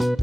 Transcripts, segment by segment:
שלום,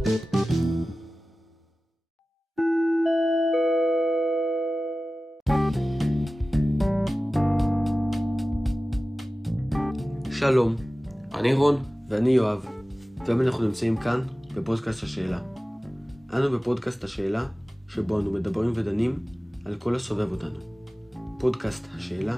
אני רון. ואני יואב, והיום אנחנו נמצאים כאן בפודקאסט השאלה. אנו בפודקאסט השאלה, שבו אנו מדברים ודנים על כל הסובב אותנו. פודקאסט השאלה,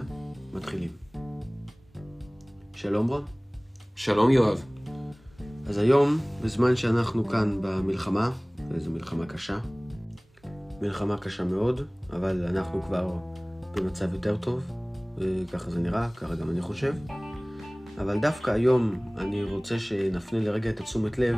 מתחילים. שלום רון. שלום יואב. אז היום, בזמן שאנחנו כאן במלחמה, וזו מלחמה קשה, מלחמה קשה מאוד, אבל אנחנו כבר במצב יותר טוב, וככה זה נראה, ככה גם אני חושב. אבל דווקא היום אני רוצה שנפנה לרגע את התשומת לב,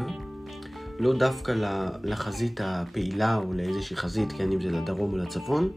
לא דווקא לחזית הפעילה או לאיזושהי חזית, כן, אם זה לדרום או לצפון,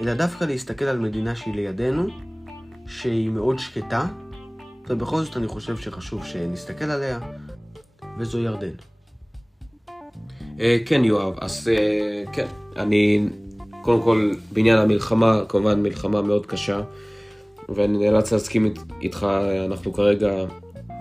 אלא דווקא להסתכל על מדינה שהיא לידינו, שהיא מאוד שקטה, ובכל זאת אני חושב שחשוב שנסתכל עליה, וזו ירדן. אה, כן יואב, אז אה, כן, אני קודם כל בעניין המלחמה, כמובן מלחמה מאוד קשה. ואני נאלץ להסכים איתך, אנחנו כרגע,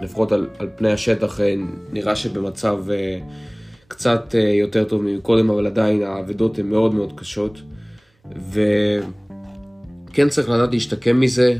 לפחות על, על פני השטח, אה, נראה שבמצב קצת יותר טוב מקודם, אבל עדיין האבדות הן מאוד מאוד קשות. וכן צריך לדעת להשתקם מזה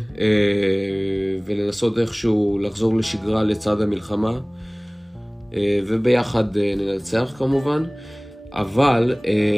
ולנסות איכשהו לחזור לשגרה לצד המלחמה, וביחד ננצח כמובן. אבל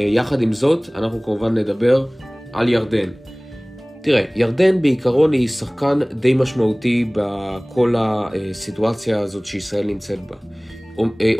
יחד עם זאת, אנחנו כמובן נדבר על ירדן. תראה, ירדן בעיקרון היא שחקן די משמעותי בכל הסיטואציה הזאת שישראל נמצאת בה.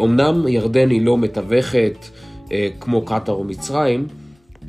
אמנם ירדן היא לא מתווכת אה, כמו קטאר או מצרים,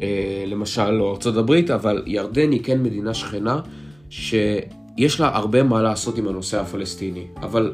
אה, למשל, או הברית, אבל ירדן היא כן מדינה שכנה שיש לה הרבה מה לעשות עם הנושא הפלסטיני. אבל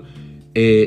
אה,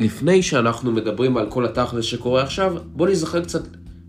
לפני שאנחנו מדברים על כל התכלס שקורה עכשיו, בוא נזכר קצת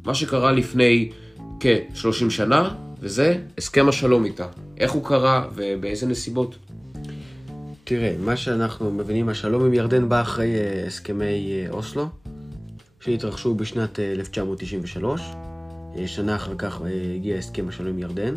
מה שקרה לפני כ-30 שנה, וזה הסכם השלום איתה. איך הוא קרה ובאיזה נסיבות? תראה, מה שאנחנו מבינים, השלום עם ירדן בא אחרי uh, הסכמי uh, אוסלו, שהתרחשו בשנת uh, 1993. Uh, שנה אחר כך הגיע הסכם השלום עם ירדן.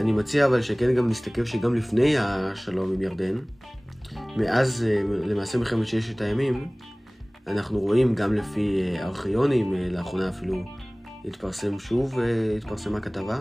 אני מציע אבל שכן גם נסתכל שגם לפני השלום עם ירדן, מאז uh, למעשה מלחמת ששת הימים, אנחנו רואים גם לפי uh, ארכיונים, uh, לאחרונה אפילו התפרסם שוב, אה, התפרסמה כתבה,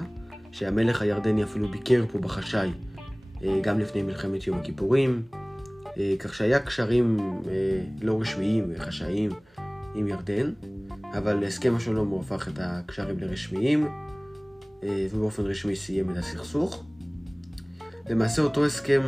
שהמלך הירדני אפילו ביקר פה בחשאי אה, גם לפני מלחמת יום הכיפורים, אה, כך שהיה קשרים לא רשמיים וחשאיים עם ירדן, אבל הסכם השלום הוא הפך את הקשרים לרשמיים, ובאופן רשמי סיים את הסכסוך. למעשה אותו הסכם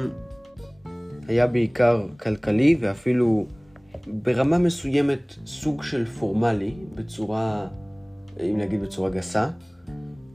היה בעיקר כלכלי ואפילו ברמה מסוימת סוג של פורמלי, בצורה אם להגיד בצורה גסה,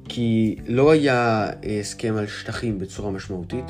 כי לא היה אה, הסכם על שטחים בצורה משמעותית,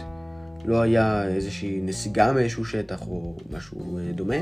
לא היה איזושהי נסיגה מאיזשהו שטח או משהו אה, דומה,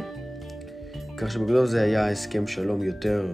כך שבגדול זה היה הסכם שלום יותר,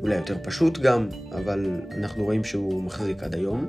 אולי יותר פשוט גם, אבל אנחנו רואים שהוא מחזיק עד היום.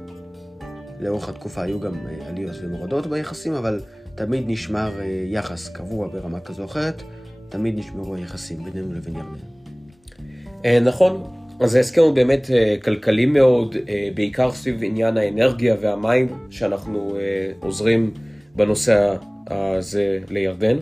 לאורך התקופה היו גם אה, עליות ומורדות ביחסים, אבל תמיד נשמר יחס קבוע ברמה כזו או אחרת, תמיד נשמרו היחסים בינינו לבין ירדן. נכון, אז ההסכם הוא באמת uh, כלכלי מאוד, בעיקר סביב עניין האנרגיה והמים, שאנחנו עוזרים בנושא הזה לירדן.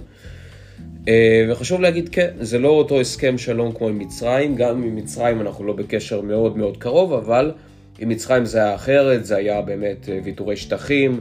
וחשוב להגיד, כן, זה לא אותו הסכם שלום כמו עם מצרים, גם עם מצרים אנחנו לא בקשר מאוד מאוד קרוב, אבל עם מצרים זה היה אחרת, זה היה באמת ויתורי שטחים.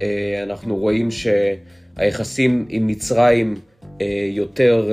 Uh, אנחנו רואים שהיחסים עם מצרים uh, יותר...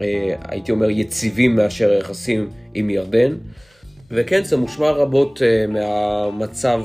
אה, הייתי אומר, יציבים מאשר היחסים עם ירדן. וכן, זה מושמע רבות אה, מהמצב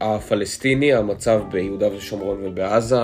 הפלסטיני, המצב ביהודה ושומרון ובעזה.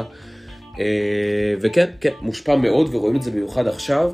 אה, וכן, כן, מושפע מאוד ורואים את זה במיוחד עכשיו.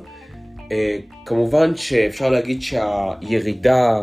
כמובן שאפשר להגיד שהירידה,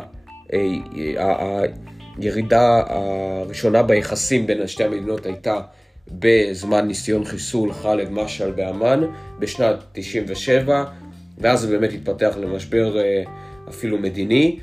הירידה הראשונה ביחסים בין שתי המדינות הייתה בזמן ניסיון חיסול ח'אלד משעל באמ"ן בשנת 97, ואז זה באמת התפתח למשבר אה, אפילו מדיני.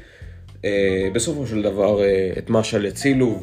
אה, בסופו של דבר אה, את משל הצילו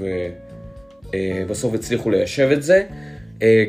ובסוף הצליחו ליישב את זה.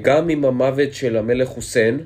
גם עם המוות של המלך חוסיין,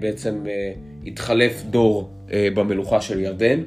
בעצם התחלף דור במלוכה של ירדן.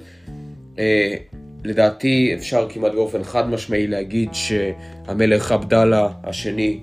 לדעתי אפשר כמעט באופן חד משמעי להגיד שהמלך עבדאללה השני,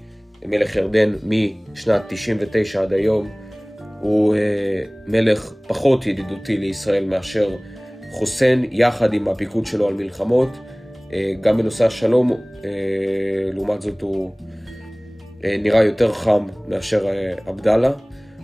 מלך ירדן משנת 99 עד היום, הוא אה, מלך פחות ידידותי לישראל מאשר חוסיין, יחד עם הפיקוד שלו על מלחמות. אה, גם בנושא השלום, אה, לעומת זאת הוא אה, נראה יותר חם מאשר עבדאללה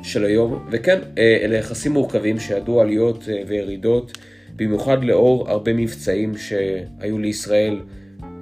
של היום. וכן, אלה יחסים מורכבים שידעו עליות וירידות, במיוחד לאור הרבה מבצעים שהיו לישראל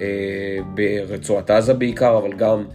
אה, ברצועת עזה בעיקר, אבל גם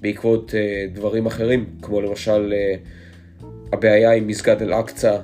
בעקבות אה, דברים אחרים, כמו למשל אה, הבעיה עם מסגד אל-אקצא,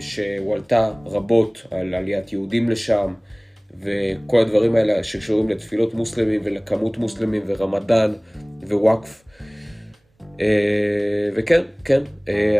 שהועלתה רבות על עליית יהודים לשם, וכל הדברים האלה שקשורים לתפילות מוסלמים ולכמות מוסלמים ורמדאן ווואקף. וכן, כן,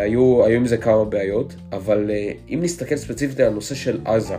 היו, היו עם זה כמה בעיות, אבל אם נסתכל ספציפית על הנושא של עזה,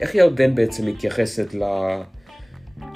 איך ירדן בעצם מתייחסת ל...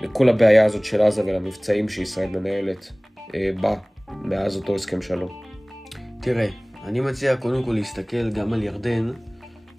לכל הבעיה הזאת של עזה ולמבצעים שישראל מנהלת אה, בה מאז אותו הסכם שלום. תראה, אני מציע קודם כל להסתכל גם על ירדן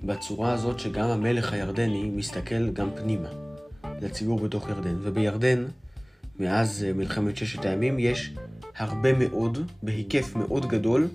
בצורה הזאת שגם המלך הירדני מסתכל גם פנימה לציבור בתוך ירדן. ובירדן, מאז אה, מלחמת ששת הימים, יש הרבה מאוד, בהיקף מאוד גדול,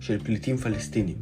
של פליטים פלסטינים.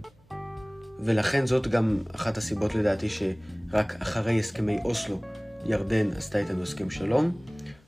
ולכן זאת גם אחת הסיבות לדעתי שרק אחרי הסכמי אוסלו ירדן עשתה איתנו הסכם שלום,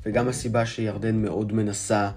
וגם הסיבה שירדן מאוד מנסה,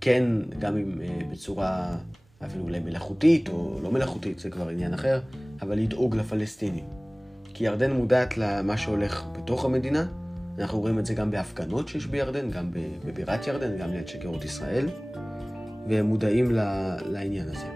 כן, גם אם uh, בצורה אפילו אולי מלאכותית או לא מלאכותית, זה כבר עניין אחר, אבל לדאוג לפלסטינים. כי ירדן מודעת למה שהולך בתוך המדינה, אנחנו רואים את זה גם בהפגנות שיש בירדן, גם בבירת ירדן, גם ליד שגרירות ישראל, והם מודעים לעניין הזה.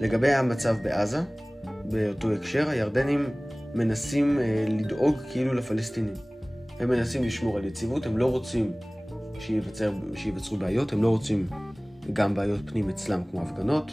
לגבי המצב בעזה, באותו הקשר, הירדנים מנסים אה, לדאוג כאילו לפלסטינים. הם מנסים לשמור על יציבות, הם לא רוצים שייווצר, שייווצרו בעיות, הם לא רוצים גם בעיות פנים אצלם כמו הפגנות.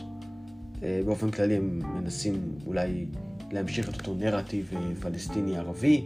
אה, באופן כללי הם מנסים אולי להמשיך את אותו נרטיב אה, פלסטיני-ערבי,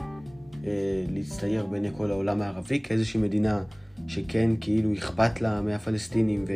להצטייר בעיני כל העולם הערבי כאיזושהי מדינה שכן כאילו אכפת לה מהפלסטינים ו...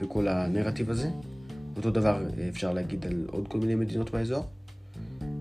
וכל הנרטיב הזה. אותו דבר אה, אפשר להגיד על עוד כל מיני מדינות באזור.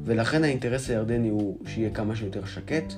ולכן האינטרס הירדני הוא שיהיה כמה שיותר שקט,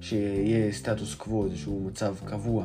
שיהיה סטטוס קוו, איזשהו מצב קבוע,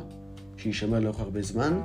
שיישמר לאורך הרבה זמן,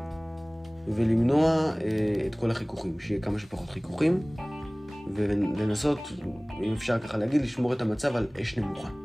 ולמנוע אה, את כל החיכוכים, שיהיה כמה שפחות חיכוכים, ולנסות, אם אפשר ככה להגיד, לשמור את המצב על אש נמוכה.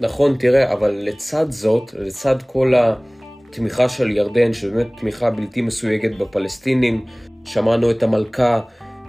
נכון, תראה, אבל לצד זאת, לצד כל התמיכה של ירדן, שבאמת תמיכה בלתי מסויגת בפלסטינים, שמענו את המלכה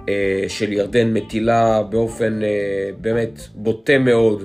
אה, של ירדן מטילה באופן אה, באמת בוטה מאוד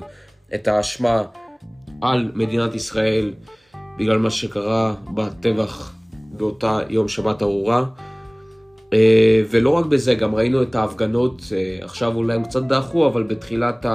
את האשמה על מדינת ישראל בגלל מה שקרה בטבח באותה יום שבת ארורה. אה, ולא רק בזה, גם ראינו את ההפגנות, עכשיו אולי הם קצת דעכו, אבל בתחילת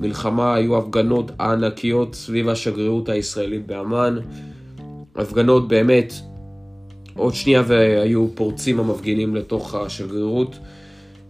המלחמה היו הפגנות ענקיות סביב השגרירות הישראלית באמ"ן. הפגנות באמת, עוד שנייה והיו פורצים המפגינים לתוך השגרירות.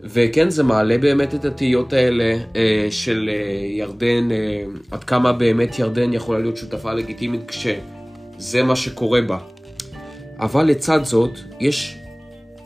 וכן, זה מעלה באמת את התהיות האלה אה, של אה, ירדן, אה, עד כמה באמת ירדן יכולה להיות שותפה לגיטימית כשזה מה שקורה בה. אבל לצד זאת, יש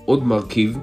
עוד מרכיב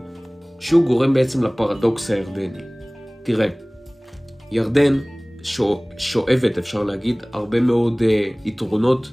שהוא גורם בעצם לפרדוקס הירדני. תראה, ירדן שואבת, אפשר להגיד, הרבה מאוד אה, יתרונות,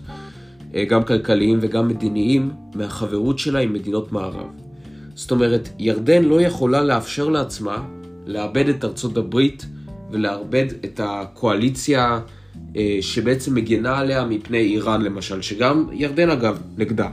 אה, גם כלכליים וגם מדיניים, מהחברות שלה עם מדינות מערב. זאת אומרת, ירדן לא יכולה לאפשר לעצמה לאבד את ארצות הברית ולאבד את הקואליציה אה, שבעצם מגנה עליה מפני איראן למשל, שגם ירדן אגב נגדה,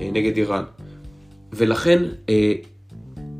אה, נגד איראן. ולכן אה,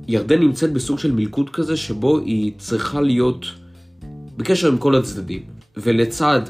ירדן נמצאת בסוג של מלכוד כזה שבו היא צריכה להיות בקשר עם כל הצדדים. ולצד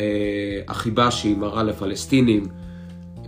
אה, החיבה שהיא מראה לפלסטינים,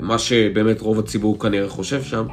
מה שבאמת רוב הציבור כנראה חושב שם,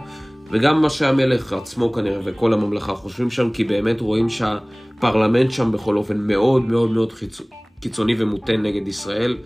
וגם מה שהמלך עצמו כנראה וכל הממלכה חושבים שם, כי באמת רואים שהפרלמנט שם בכל אופן מאוד מאוד מאוד קיצוני ומוטה נגד ישראל.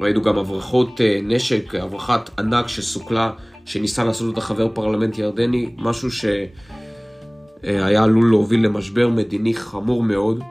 ראינו גם הברחות אה, נשק, הברחת ענק שסוכלה, שניסה לעשות אותה חבר פרלמנט ירדני, משהו שהיה עלול להוביל למשבר מדיני חמור מאוד אה,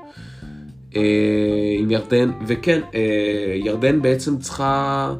עם ירדן, וכן, אה, ירדן בעצם צריכה,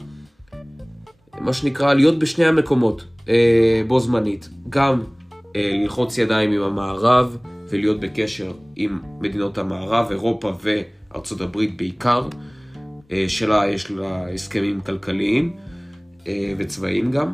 מה שנקרא, להיות בשני המקומות. אה, בו זמנית, גם אה, ללחוץ ידיים עם המערב ולהיות בקשר עם מדינות המערב, אירופה וארצות הברית בעיקר, אה, שלה יש לה הסכמים כלכליים אה, וצבאיים גם,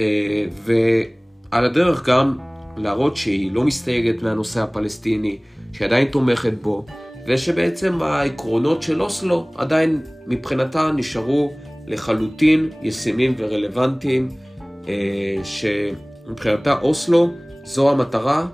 אה, ועל הדרך גם להראות שהיא לא מסתייגת מהנושא הפלסטיני, שהיא עדיין תומכת בו, ושבעצם העקרונות של אוסלו עדיין מבחינתה נשארו לחלוטין ישימים ורלוונטיים, אה, שמבחינתה אוסלו זו המטרה,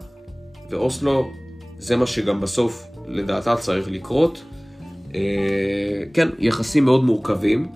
ואוסלו זה מה שגם בסוף לדעתה צריך לקרות. אה, כן, יחסים מאוד מורכבים,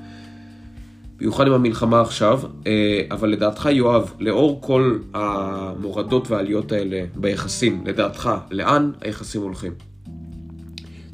במיוחד עם המלחמה עכשיו, אה, אבל לדעתך יואב, לאור כל המורדות והעליות האלה ביחסים, לדעתך, לאן היחסים הולכים?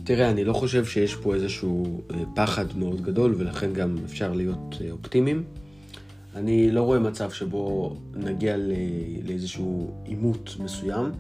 תראה, אני לא חושב שיש פה איזשהו אה, פחד מאוד גדול, ולכן גם אפשר להיות אופטימיים. אני לא רואה מצב שבו נגיע לאיזשהו עימות מסוים.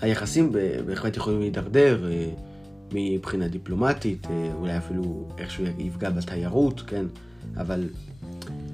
היחסים בהחלט יכולים להידרדר. מבחינה דיפלומטית, אה, אולי אפילו איכשהו יפגע בתיירות, כן? אבל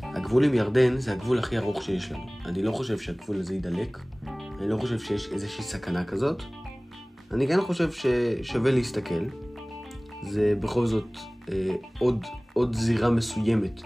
הגבול עם ירדן זה הגבול הכי ארוך שיש לנו. אני לא חושב שהגבול הזה יידלק, אני לא חושב שיש איזושהי סכנה כזאת. אני כן חושב ששווה להסתכל. זה בכל זאת אה, עוד, עוד זירה מסוימת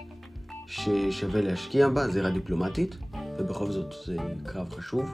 ששווה להשקיע בה, זירה דיפלומטית, ובכל זאת זה קרב חשוב.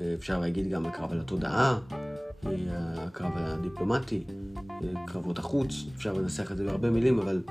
אה, אפשר להגיד גם הקרב על התודעה, הקרב הדיפלומטי, קרבות החוץ, אפשר לנסח את זה בהרבה מילים, אבל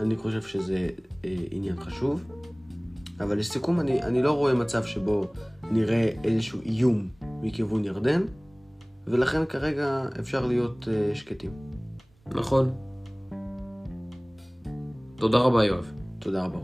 אני חושב שזה אה, עניין חשוב. אבל לסיכום, אני, אני לא רואה מצב שבו נראה איזשהו איום מכיוון ירדן, ולכן כרגע אפשר להיות אה, שקטים. נכון. תודה רבה, יואב. תודה רבה.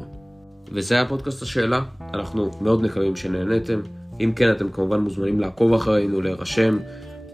וזה היה פודקאסט השאלה, אנחנו מאוד מקווים שנהניתם. אם כן, אתם כמובן מוזמנים לעקוב אחרינו, להירשם.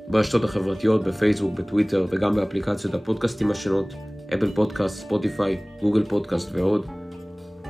ברשתות החברתיות, בפייסבוק, בטוויטר וגם באפליקציות הפודקאסטים השונות, אפל פודקאסט, ספוטיפיי, גוגל פודקאסט ועוד.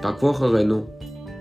תעקבו אחרינו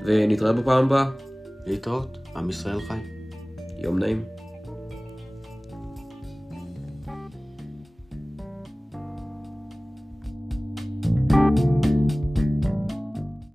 ונתראה בפעם הבאה. להתראות, עם ישראל חי. יום נעים.